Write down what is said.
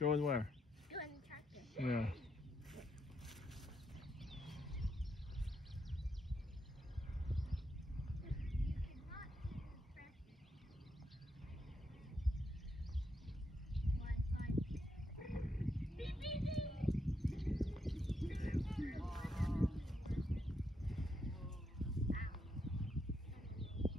Going where?